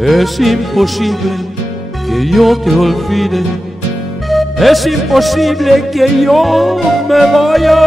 Es imposible que yo te olvide. Es imposible que yo me vaya.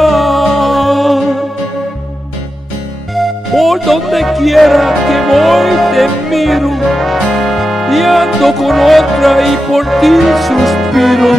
Por donde quiera que voy te miro y ando con otra y por ti suspiro.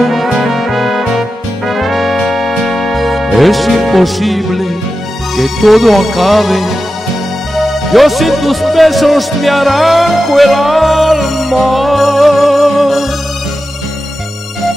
Es imposible que todo acabe yo sin tus besos me arranco el alma.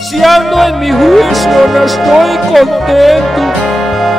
Si ando en mi juicio no estoy contento.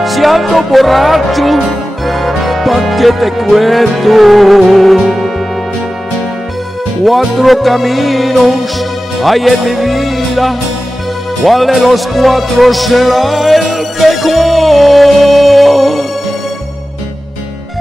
Si ando borracho, ¿pa' qué te cuento? Cuatro caminos hay en mi vida. ¿Cuál de los cuatro será el mejor?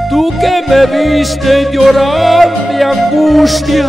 Tú que me viste llorar de angustia,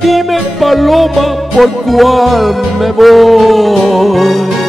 dime paloma por cuál me voy.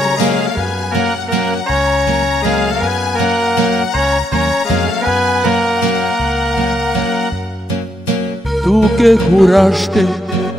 Tú que juraste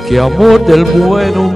que amor del bueno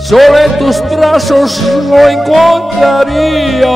solo en tus brazos lo encontraría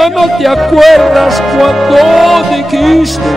ya no te acuerdas cuando dijiste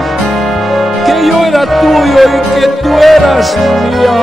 que yo era tuyo y que tú eras mía.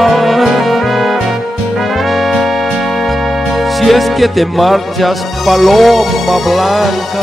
Si es que te marchas, paloma blanca,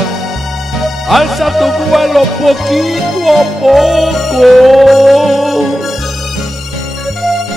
alza tu vuelo poquito a poco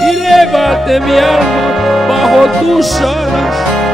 y lévate mi alma bajo tus alas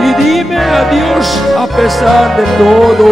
y dime adiós a pesar de todo.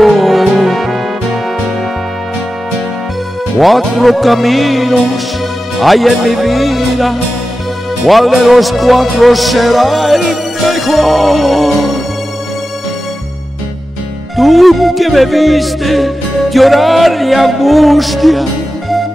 Cuatro caminos hay en mi vida, ¿cuál de los cuatro será el mejor? Tú que me viste llorar y angustia,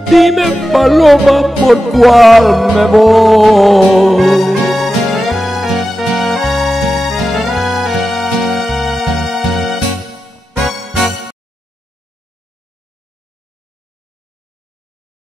dime paloma por cuál me voy.